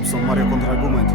Robson, Mario kontrargument.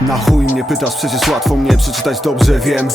Na chuj mnie pytasz, przecież łatwo mnie przeczytać dobrze wiem.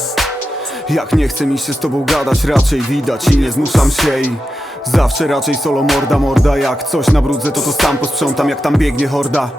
Jak nie chcę mi się z tobą gadać, raczej widać i nie zmuszam się i Zawsze raczej solo morda morda. Jak coś nabrudzę to to sam posprzątam jak tam biegnie horda.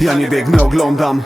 Ja nie biegnę, oglądam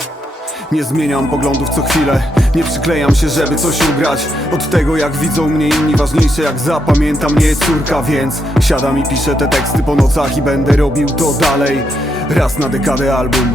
nie zmieniam poglądów co chwilę. Nie przyklejam się, żeby coś ugrać. Od tego jak widzą mnie inni Ważniejsze jak zapamięta mnie córka. Więc siadam i piszę te teksty po nocach I będę robił to dalej. Raz na dekadę album.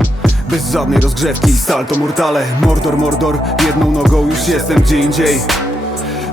Bez żadnej rozgrzewki Salto mortale. Mordor, mordor Jedną nogą już jestem gdzie indziej.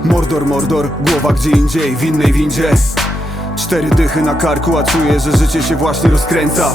Mordor, mordor Głowa gdzie indziej W innej windzie. Cztery dychy na karku, a czuję, że życie się właśnie rozkręca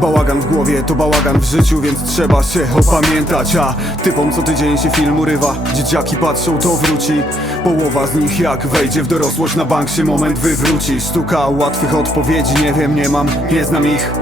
Bałagan w głowie to bałagan w życiu, więc trzeba się opamiętać. A typom co tydzień się film urywa. Dzieciaki patrzą, to wróci. Połowa z nich jak wejdzie w dorosłość Na bank się moment wywróci. Sztuka łatwych odpowiedzi, nie wiem, nie mam, nie znam ich.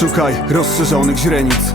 Szukaj rozszerzonych źrenic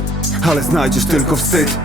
Ale znajdziesz tylko wstyd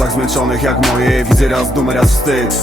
oczach zmęczonych jak moje. Widzę raz dumę, raz wstyd.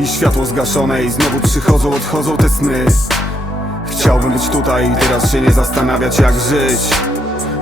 I światło zgaszone i znowu przychodzą, odchodzą te sny. Chciałbym być tutaj i teraz się nie zastanawiać jak żyć.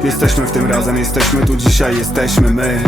Jesteśmy w tym razem, jesteśmy tu dzisiaj, jesteśmy my.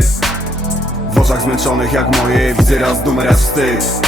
W oczach zmęczonych jak moje Widzę raz dumę, raz wstyd.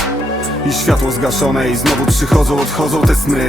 I światło zgaszone i znowu przychodzą, odchodzą te sny.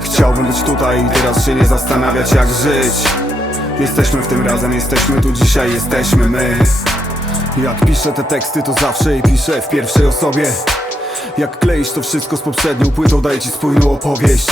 Chciałbym być tutaj i teraz się nie zastanawiać jak żyć. Jesteśmy w tym razem, jesteśmy tu dzisiaj, jesteśmy my Jak piszę te teksty to zawsze je piszę w pierwszej osobie. Jak kleisz to wszystko z poprzednią płytą daję ci spójną opowieść.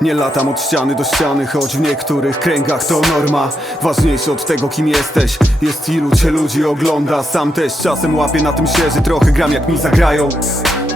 Nie latam od ściany do ściany, choć w niektórych kręgach to norma. Ważniejsze od tego kim jesteś, jest ilu cię ludzi ogląda. Sam też czasem łapię na tym się, że trochę gram jak mi zagrają.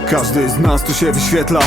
Każdy z nas tu się wyświetla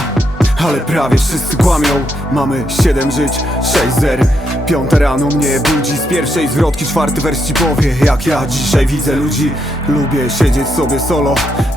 ale prawie wszyscy kłamią. Mamy siedem żyć, sześć zer. Piąte rano mnie budzi Z pierwszej zwrotki czwarty wers ci powie. Jak ja dzisiaj widzę ludzi Lubię siedzieć sobie solo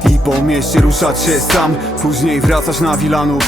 I po mieście ruszać się sam. Później wracać na Wilanów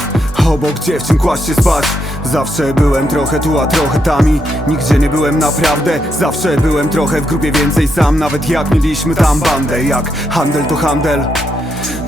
Obok dziewczyn kłaść się spać. Zawsze byłem trochę tu, a trochę tam i Nigdzie nie byłem naprawdę. Zawsze byłem trochę w grupie więcej sam. Nawet jak mieliśmy tam bandę Jak handel to handel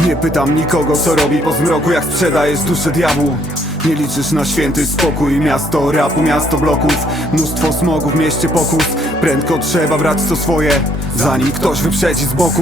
nie pytam nikogo co robi po zmroku jak sprzedajesz duszę diabłu. Nie liczysz na święty spokój Miasto rapu, miasto bloków. Mnóstwo smogu w mieście pokus. Prędko trzeba brać co swoje Zanim ktoś wyprzedzi z boku.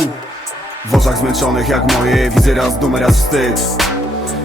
W oczach zmęczonych jak moje Widzę raz dumę, raz wstyd.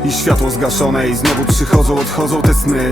I światło zgaszone i znowu przychodzą, odchodzą te sny.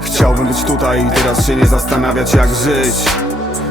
Chciałbym być tutaj i teraz się nie zastanawiać jak żyć.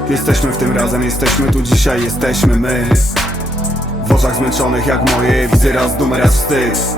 Jesteśmy w tym razem, jesteśmy tu dzisiaj, jesteśmy my oczach zmęczonych jak moje. Widzę raz dumę, raz wstyd.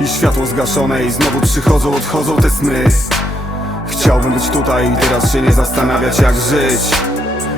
I światło zgaszone i znowu przychodzą, odchodzą te sny. Chciałbym być tutaj i teraz się nie zastanawiać jak żyć.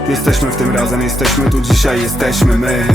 Jesteśmy w tym razem, jesteśmy tu dzisiaj, jesteśmy my